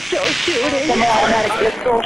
still shooting. Some automatic pistol.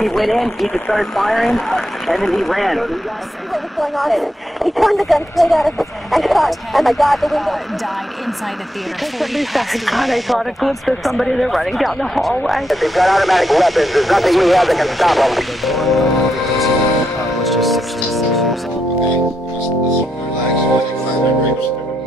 He went in, he just started firing, and then he ran. What was going on? He turned the gun straight at us and shot. Oh my God, the window. died inside the theater. Because 40 somebody God, I saw a glimpse of somebody. They're running down the hallway. If they've got automatic weapons, there's nothing we have that can stop them.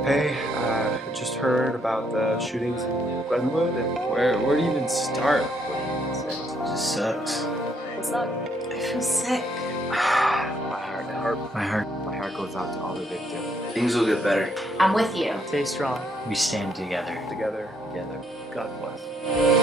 Hey, uh, I just heard about the shootings in Glenwood, and Where where do you even start? It just sucks. I feel sick. my heart, my heart, My heart. my heart goes out to all the victims. Things will get better. I'm with you. Stay strong. We stand together. Together, Together. God bless.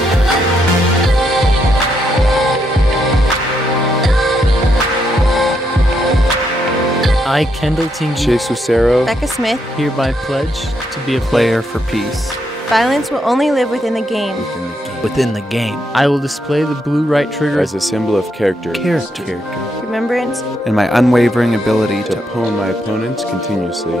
I, Kendall Tingy, Chase Lucero. Becca Smith, hereby pledge to be a player for peace. violence will only live within the game. Within the game. Within the game. I will display the blue right trigger as a symbol of character. Character. Remembrance, and my unwavering ability To to pwn my opponents continuously.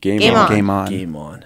Game, Game on. on. game on. Game on.